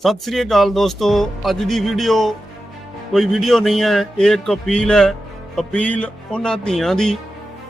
ਸਤਿ ਸ੍ਰੀ ਅਕਾਲ ਦੋਸਤੋ, ਅੱਜ ਦੀ ਵੀਡੀਓ ਕੋਈ ਵੀਡੀਓ ਨਹੀਂ ਹੈ, ਇਹ ਇੱਕ ਅਪੀਲ ਹੈ। ਅਪੀਲ ਉਹਨਾਂ ਧੀਆਂ ਦੀ,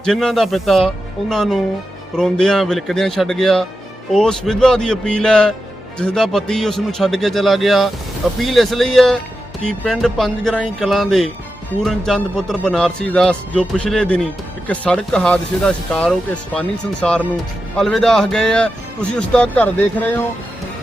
ਜਿਨ੍ਹਾਂ ਦਾ ਪਿਤਾ ਉਹਨਾਂ ਨੂੰ ਰੋਂਦਿਆਂ ਵਿਲਕਦਿਆਂ ਛੱਡ ਗਿਆ। ਉਸ ਵਿਧਵਾ ਦੀ ਅਪੀਲ ਹੈ, ਜਿਸ ਦਾ ਪਤੀ ਉਸ ਨੂੰ ਛੱਡ ਕੇ ਚਲਾ ਗਿਆ। ਅਪੀਲ ਇਸ ਲਈ ਹੈ ਕਿ ਪਿੰਡ ਪੰਜਗਰਾਈ ਕਲਾਂ ਦੇ ਪੂਰਨ ਚੰਦ ਪੁੱਤਰ ਬਨਾਰਸੀ ਦਾਸ, ਜੋ ਪਿਛਲੇ ਦਿਨੀ ਇੱਕ ਸੜਕ ਹਾਦਸੇ ਦਾ ਸ਼ਿਕਾਰ ਹੋ ਕੇ ਸਫਾਨੀ ਸੰਸਾਰ ਨੂੰ ਅਲਵਿਦਾ ਆਖ ਗਏ ਹੈ, ਤੁਸੀਂ ਉਸ ਦਾ ਘਰ ਦੇਖ ਰਹੇ ਹੋ।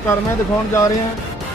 ਘਰ ਮੈਂ ਦਿਖਾਉਣ ਜਾ ਰਿਹਾ।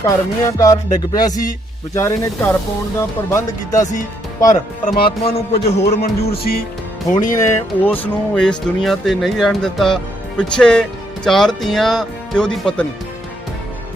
ਘਰ ਮੀਆਂ ਕਾਰ ਡਿੱਗ ਪਿਆ ਸੀ। ਵਿਚਾਰੇ ਨੇ ਘਰ ਪਾਉਣ ਦਾ ਪ੍ਰਬੰਧ ਕੀਤਾ ਸੀ, ਪਰ ਪ੍ਰਮਾਤਮਾ ਨੂੰ ਕੁਝ ਹੋਰ ਮਨਜ਼ੂਰ ਸੀ। ਹੋਣੀ ਨੇ ਉਸ ਨੂੰ ਇਸ ਦੁਨੀਆ ਤੇ ਨਹੀਂ ਰਹਿਣ ਦਿੱਤਾ। ਪਿੱਛੇ ਚਾਰ ਧੀਆਂ ਤੇ ਉਹਦੀ ਪਤਨੀ।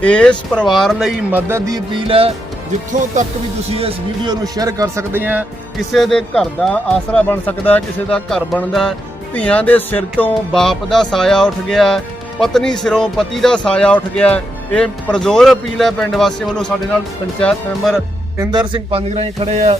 ਇਸ ਪਰਿਵਾਰ ਲਈ ਮਦਦ ਦੀ ਅਪੀਲ ਹੈ, ਜਿੱਥੋਂ ਤੱਕ ਵੀ ਤੁਸੀਂ ਇਸ ਵੀਡੀਓ ਨੂੰ ਸ਼ੇਅਰ ਕਰ ਸਕਦੇ ਆ, ਕਿਸੇ ਦੇ ਘਰ ਦਾ ਆਸਰਾ ਬਣ ਸਕਦਾ ਕਿਸੇ ਦਾ ਘਰ ਬਣਦਾ ਧੀਆਂ ਦੇ ਸਿਰ ਤੋਂ ਬਾਪ ਦਾ ਸਾਇਆ ਉੱਠ ਗਿਆ ਪਤਨੀ ਸਿਰੋਂ ਪਤੀ ਦਾ ਸਾਇਆ ਉੱਠ ਗਿਆ ਇਹ ਪ੍ਰਜ਼ੋਰ ਅਪੀਲ ਹੈ ਪਿੰਡ ਵਾਸੀਆਂ ਵੱਲੋਂ ਸਾਡੇ ਨਾਲ ਪੰਚਾਇਤ ਮੈਂਬਰ ਇੰਦਰ ਸਿੰਘ ਪੰਜਗਰਾਈ ਖੜੇ ਆ,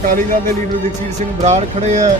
ਅਕਾਲੀ ਦਲ ਦੇ ਲੀਡਰ ਜਗਸੀਰ ਸਿੰਘ ਬਰਾੜ ਖੜੇ ਆ,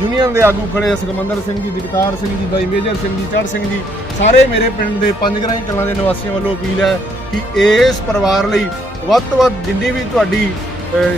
ਯੂਨੀਅਨ ਦੇ ਆਗੂ ਖੜੇ ਆ, ਸੁਖਮੰਦਰ ਸਿੰਘ ਜੀ, ਜਗਤਾਰ ਸਿੰਘ ਜੀ, ਬਾਈ ਮੇਜਰ ਸਿੰਘ ਜੀ ਚੜ ਸਿੰਘ ਜੀ, ਸਾਰੇ ਮੇਰੇ ਪਿੰਡ ਦੇ ਪੰਜਗਰਾਈ ਕਲਾਂ ਦੇ ਨਿਵਾਸੀਆਂ ਵੱਲੋਂ ਅਪੀਲ ਹੈ ਕਿ ਇਸ ਪਰਿਵਾਰ ਲਈ ਵੱਧ ਤੋਂ ਵੱਧ ਜਿੰਨੀ ਵੀ ਤੁਹਾਡੀ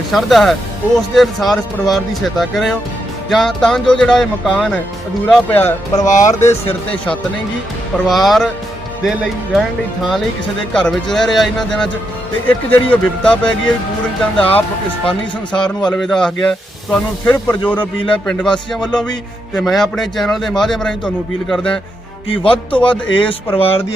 ਸ਼ਰਧਾ ਹੈ, ਉਸ ਦੇ ਅਨੁਸਾਰ ਇਸ ਪਰਿਵਾਰ ਦੀ ਸਹਾਇਤਾ ਕਰਿਓ। ਜਾਂ ਤਾਂ ਜੋ ਜਿਹੜਾ ਇਹ ਮਕਾਨ ਹੈ, ਅਧੂਰਾ ਪਿਆ ਪਰਿਵਾਰ ਦੇ ਸਿਰ ਤੇ ਛੱਤ ਨਹੀਂਗੀ, ਪਰਿਵਾਰ ਦੇ ਲਈ ਰਹਿਣ ਲਈ ਥਾਂ ਲਈ ਕਿਸੇ ਦੇ ਘਰ ਵਿੱਚ ਰਹਿ ਰਿਹਾ ਇਹਨਾਂ ਦਿਨਾਂ 'ਚ। ਤੇ ਇੱਕ ਜਿਹੜੀ ਉਹ ਵਿਪਤਾ ਪੈ ਗਈ ਹੈ ਵੀ ਪੂਰਨ ਚੰਦ ਆਪ ਇਸ ਫਾਨੀ ਸੰਸਾਰ ਨੂੰ ਅਲਵਿਦਾ ਆ ਗਿਆ ਤੁਹਾਨੂੰ ਫਿਰ ਪਰਜੋਰ ਅਪੀਲ ਹੈ ਪਿੰਡ ਵਾਸੀਆਂ ਵੱਲੋਂ ਵੀ, ਤੇ ਮੈਂ ਆਪਣੇ ਚੈਨਲ ਦੇ ਮਾਧਿਅਮ ਰਾਹੀਂ ਤੁਹਾਨੂੰ ਅਪੀਲ ਕਰਦਾ ਕਿ ਵੱਧ ਤੋਂ ਵੱਧ ਇਸ ਪਰਿਵਾਰ ਦੀ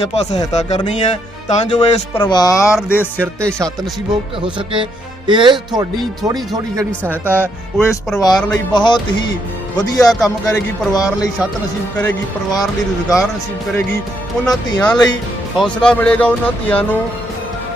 ਆਪਾਂ ਸਹਾਇਤਾ ਕਰਨੀ ਹੈ ਤਾਂ ਜੋ ਇਸ ਪਰਿਵਾਰ ਦੇ ਸਿਰ ਤੇ ਛੱਤ ਨਸੀਬ ਹੋ ਹੋ ਸਕੇ। ਇਹ ਤੁਹਾਡੀ ਥੋੜੀ ਥੋੜੀ ਜਿਹੜੀ ਸਹਾਇਤਾ ਹੈ, ਉਹ ਇਸ ਪਰਿਵਾਰ ਲਈ ਬਹੁਤ ਹੀ ਵਧੀਆ ਕੰਮ ਕਰੇਗੀ, ਪਰਿਵਾਰ ਲਈ ਛੱਤ ਨਸੀਬ ਕਰੇਗੀ, ਪਰਿਵਾਰ ਲਈ ਰੁਜ਼ਗਾਰ ਨਸੀਬ ਕਰੇਗੀ। ਉਹਨਾਂ ਧੀਆਂ ਲਈ ਹੌਸਲਾ ਮਿਲੇਗਾ, ਉਹਨਾਂ ਧੀਆਂ ਨੂੰ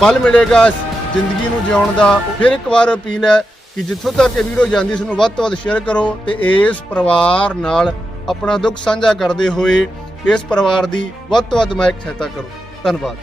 ਬਲ ਮਿਲੇਗਾ ਜ਼ਿੰਦਗੀ ਨੂੰ ਜਿਉਣ ਦਾ। ਫਿਰ ਇੱਕ ਵਾਰ ਅਪੀਲ ਹੈ ਕਿ ਜਿੱਥੋਂ ਤੱਕ ਇਹ ਵੀਡੀਓ ਜਾਂਦੀ, ਇਸ ਨੂੰ ਵੱਧ ਤੋਂ ਵੱਧ ਸ਼ੇਅਰ ਕਰੋ ਤੇ ਇਸ ਪਰਿਵਾਰ ਨਾਲ ਆਪਣਾ ਦੁੱਖ ਸਾਂਝਾ ਕਰਦੇ ਹੋਏ ਇਸ ਪਰਿਵਾਰ ਦੀ ਵੱਧ ਤੋਂ ਵੱਧ ਮਾਇਕ ਸਹਾਇਤਾ ਕਰੋ। ਧੰਨਵਾਦ।